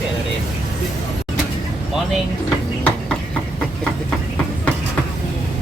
Saturday. Morning.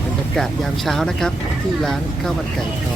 บรรยากาศยามเช้านะครับ ที่ร้านข้าวมันไก่ทอ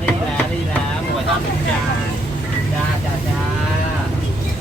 ได้แล้วได้แล้วหมวยทอดหนึ่งจานจ้าจ้าจ้า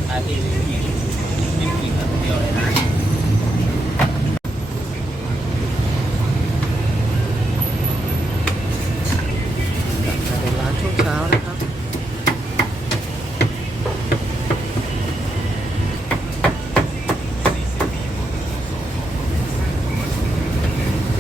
อาทิตย์นี้กินกินแบบเดียวเลยนะ กลับมาเป็นร้านช่วงเช้านะครับ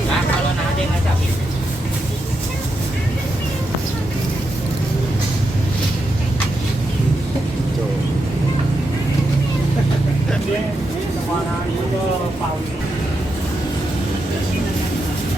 ร้านเขาแล้วนะเด้งนะจับอีก โจ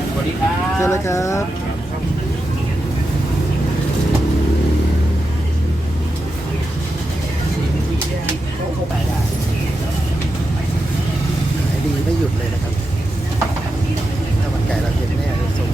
สวัส ดีครับเชิญเลยครับขายดีไม่หยุดเลยนะครับ ถ้ามันไก่เราเห็นแน่เลยทรง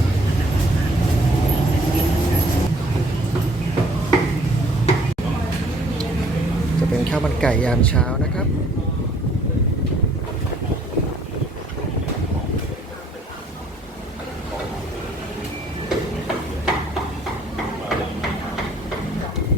จะเป็นข้าวมันไก่ยามเช้านะครับ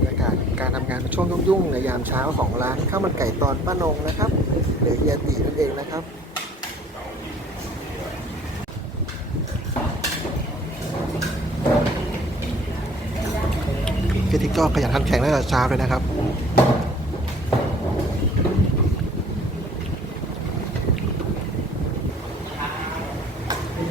รรยากาศการทำงาน ช่วงยุ่งๆในยามเช้าของร้านข้าวมันไก่ตอนป้านงนะครับหรือเฮียตีนั่นเองนะครับพี่ทิกก็ขยันทันแข่งตั้งแต่เช้าเลยนะครับ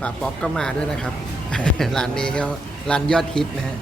ป่าป๊อกก็มาด้วยนะครับ ร้านนี้เขาร้านยอดฮิตนะฮะ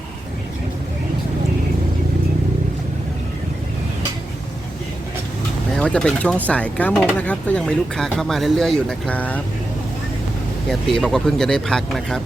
ม้ว่าจะเป็นช่วงสาย9โมงนะครับ ก็ยังมีลูกค้าเข้ามาเรื่อยๆอยู่นะครับเฮียตีบอกว่าเพิ่งจะได้พักนะครับ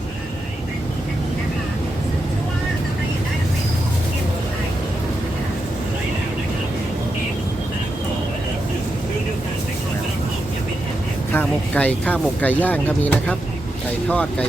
ข้าวหมกไก่ข้าวหมกไก่ย่างก็มีนะครับ ไก่ทอดไก่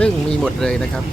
นึ่งมีหมดเลยนะครับ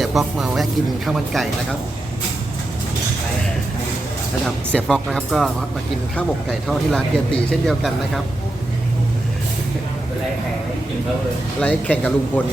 สียบล็อกมาแวะกินข้าวมันไก่นะครับนะครับเสียบล็อกนะครับ ก็มากินข้าวหมกไก่ทอดที่ร้านเกียรติเช่นเดียวกันนะครับไรแห่กินเขาเลยไลฟ์แข่งกับลุงพล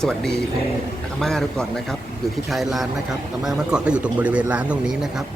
สวัสดีคุณอาม่าทุกก่อนนะครับ อยู่ที่ท้ายร้านนะครับอาม่าเมื่อก่อนก็อยู่ตรงบริเวณร้านตรงนี้นะครับ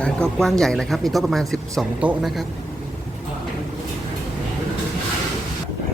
ร้านก็กว้างใหญ่นะครับ มีโต๊ะประมาณ 12 โต๊ะนะครับ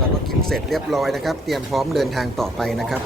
เราก็กินเสร็จเรียบร้อยนะครับ เตรียมพร้อมเดินทางต่อไปนะครับ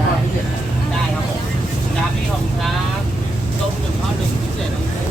น่าจะได้ได้ครับผมครับพี่ขอบคุณครับต้มหนึ่งข้าวหนึ่งพิเศษทั้งคู่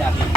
จับอีก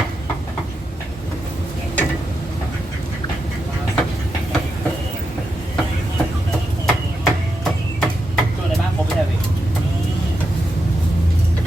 ช่วยอะไรบ้างผมไม่ได้พี่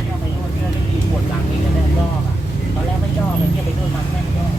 ก็ไปนวดเพื่อไม่ดีปวดหลังนี่ก็แน่ชอบอะตอนแรกไม่ชอบเลยเนี่ยไปนวดมันแม่งชอบ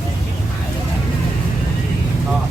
แม่งชิบหายเลยนะชอบ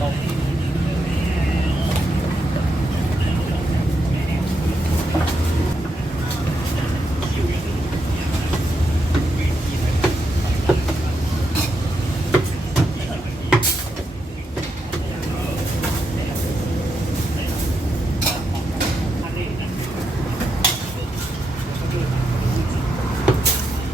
ตรง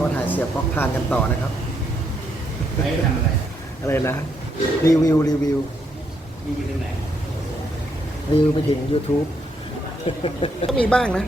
มาถ่ายเสียบป๊อ กทานกันต่อนะครับไปทำอะไรอะไรนะ รีวิว รีวิว มีอยู่ที่ไหนรีวิวไปถึง YouTube ก็มีบ้างนะ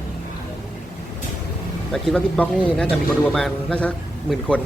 แต่คิดว่าบิ๊กบ็อกนี่น่าจะมีคนดูประมาณน่าจะหมื่นคน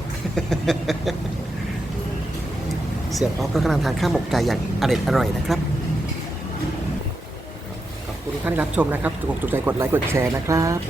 เสียป๊อกก็กำลังทานข้าวหมกไก่อย่างอร่อยอร่อยนะครับ ขอบคุณทุกท่านที่รับชมนะครับถูกอกถูกใจกดไลค์กดแชร์นะครับ